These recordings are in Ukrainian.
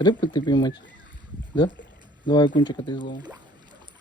Рибку ти піймати? Да? Давай окунчика ти зловимо.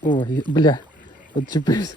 О, є- бля, отчепився.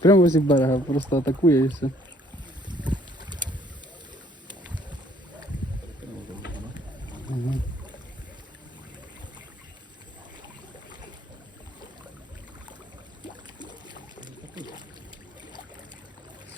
Прямо возле берега просто атакує і все. Мгм.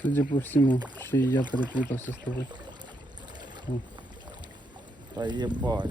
Судя по всему, ще й я переплутався з тобою. Та єбать.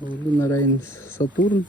Луна Рейнс Сатурн.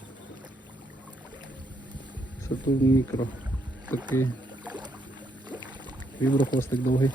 Сатурн мікро. Такий віброхвостик довгий.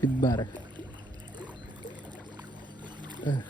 Під берег. Ех.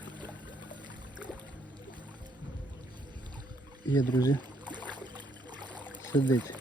Є, друзі. Сидить.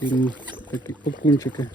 Такі, такі окунчики.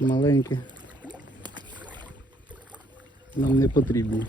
Маленькі. Нам не потрібні.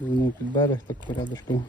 Воно під берег так порядочком.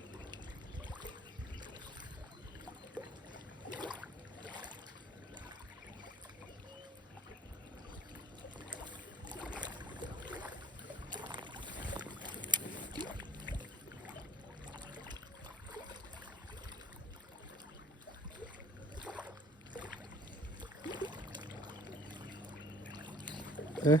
Ех.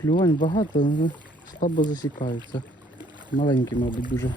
Клювань багато, але слабо засікаються. Маленькі, мабуть, дуже.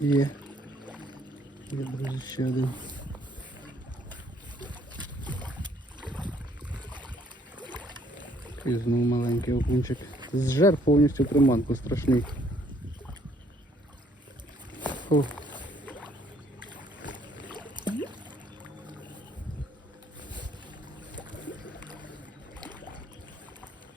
Є. Є, друзі, ще один. І знову маленький окунчик. Зжер повністю приманку страшний. Фу.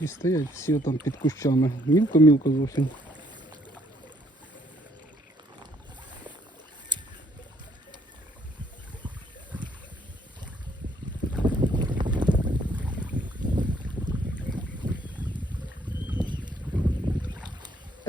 І стоять всі там під кущами. Мілко-мілко зовсім.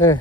Е.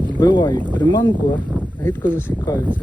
Вбивають приманку, а гидко засікаються.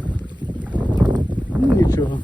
Ну нічого.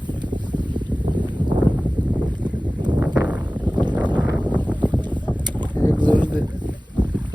Як завжди.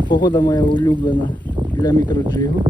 Погода моя улюблена для мікроджигу.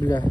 Бля.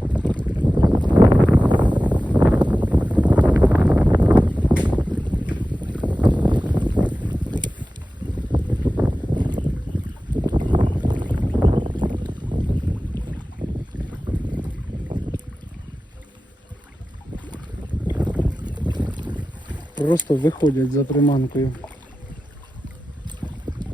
Просто виходять за приманкою.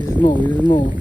І знову, і знову.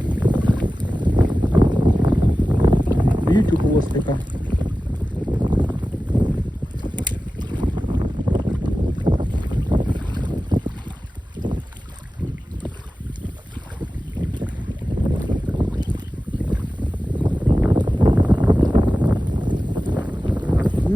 Б'ють у хвостика.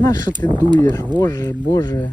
На що ти дуєш, боже, боже.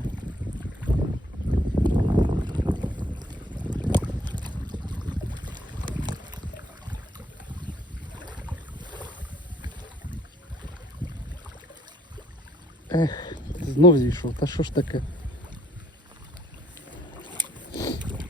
Ех, знов зійшов, та що ж таке?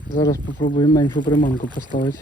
Зараз попробую меншу приманку поставити.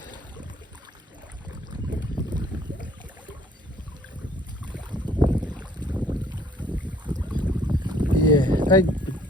Є, ай,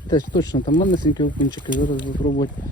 теж точно, там манесенькі окунчики, зараз спробувати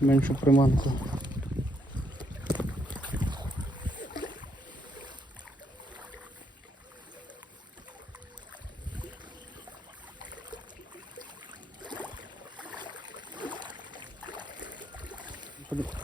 меншу приманку.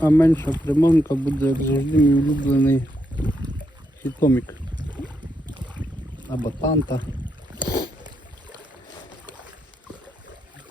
А менша приманка буде, як завжди, мій улюблений хітомік. Або танта.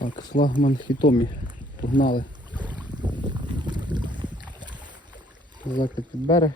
Так, флагман хітомі. Погнали. Заклик під берег.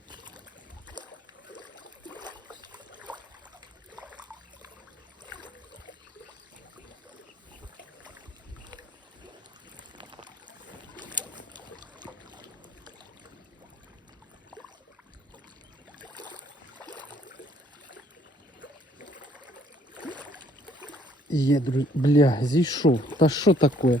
Є, друзі. Бля, зійшов. Та що таке?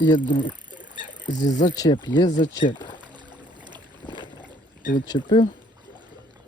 Я думаю, Зачеп, є зачеп. Відчепив.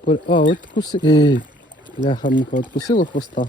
А, от куси. Ей, бляха муха, откусила хвоста.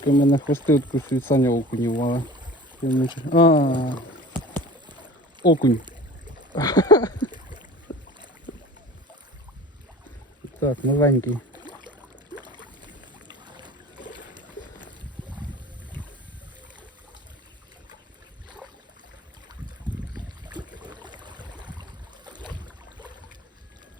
Поки в мене хвости откусують Саня окунів, але я не чу- А, окунь. Так, новенький.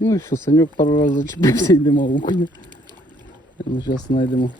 Ну і що, Саньок пару разів зачепився, йдемо окуня. Ми зараз знайдемо.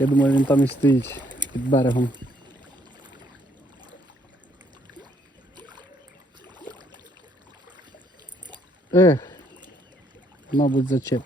Я думаю, він там і стоїть під берегом. Ех, мабуть, зачеп.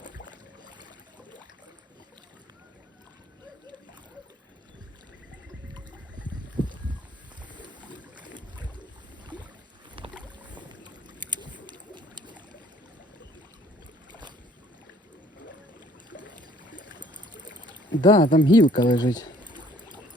Да, там гілка лежить.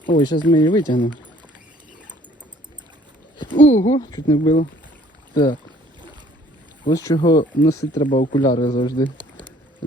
Ой, зараз ми її витягнемо. Ого, чуть не вбило. Так. Ось чого носити треба окуляри завжди.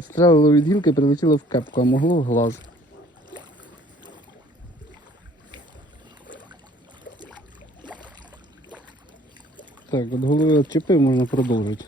Стрелило від гілки, прилетіло в кепку, а могло в глаз. Так, от голови відчепив, можна продовжити.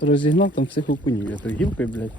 Розігнав там всіх окунів, я то гілкою, блядь.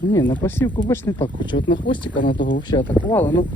Ні, на посівку бач не так хочу. От на хвостика на того взагалі атакувала, ну.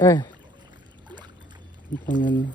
Е. Непонятно.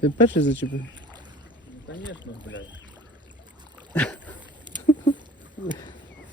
Ти перший зачепив? Ну, конечно, блядь.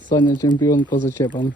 Саня чемпіон по зачепам.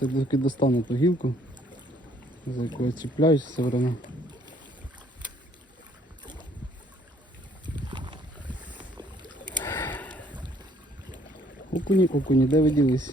Зараз я таки достану ту гілку, за яку я чіпляюсь все время. Окуні, окуні, де ви ділись?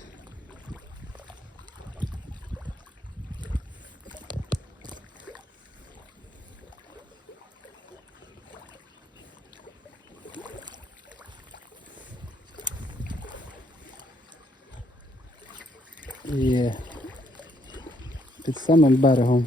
Є. Під самим берегом.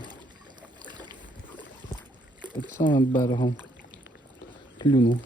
Під самим берегом. Клюнув.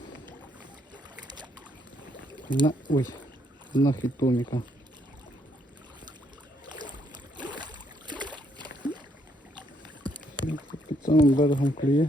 На. Ой. На хитоміка. Під самим берегом клює.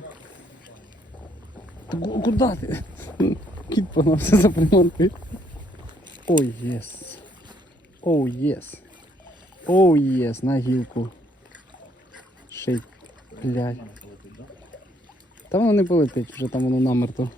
Та ку- куди ти? Кіт погнався за приманкою. Ой, єс. Оу, єс. Оу, єс, на гілку. Шить, блядь. Та воно не полетить, вже там воно намерто.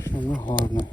Небезпечно, але гарно.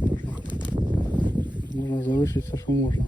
Можна, можна залишитися, що можна.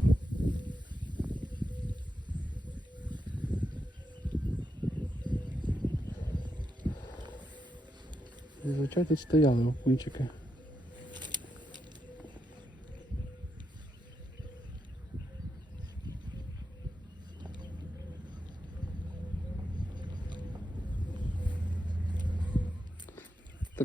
Зазвичай тут стояли окунчики.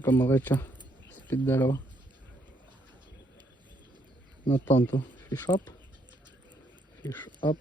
Така малеча з-під дерева. На танту фішап. Фішап.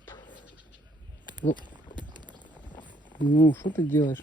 Ну, що ти делаешь?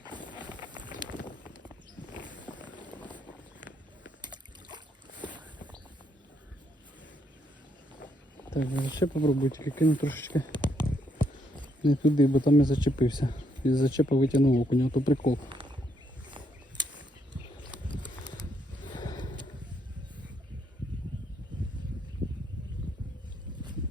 Так, я ще попробую, кину трошечки не туди, бо там я зачепився. І зачепа витягнув окуня, то прикол.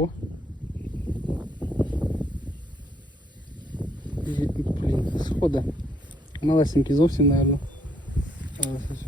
О. І, сходи. Малесенький зовсім, наверное.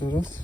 Раз.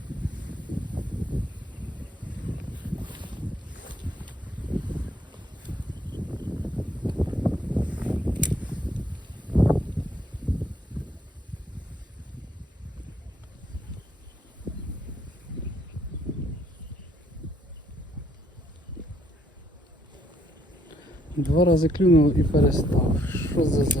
Два рази клюнув і перестав. Що за за?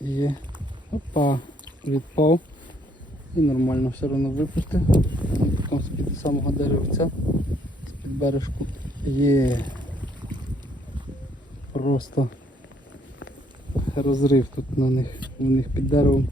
Є. Опа, відпав. І нормально все одно випустив. Там з-під самого деревця, з-під бережку. Є. Просто розрив тут на них, у них під деревом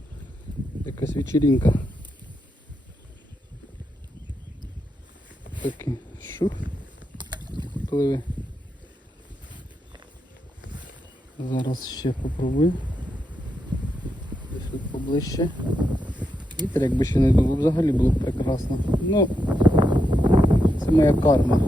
якась вечеринка. Такий шух пливе. Зараз ще попробую. Десь тут поближче. Вітер якби ще не було, взагалі було б прекрасно. Ну це моя карма.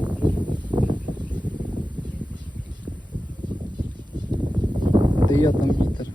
Де я там вітер?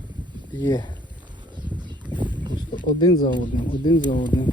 Є. Просто один за одним, один за одним.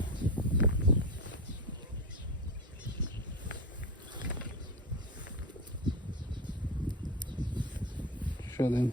Ще один.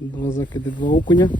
Два закиди, два окуня.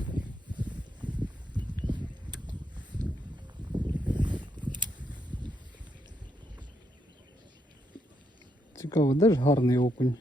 Цікаво, де ж гарний окунь?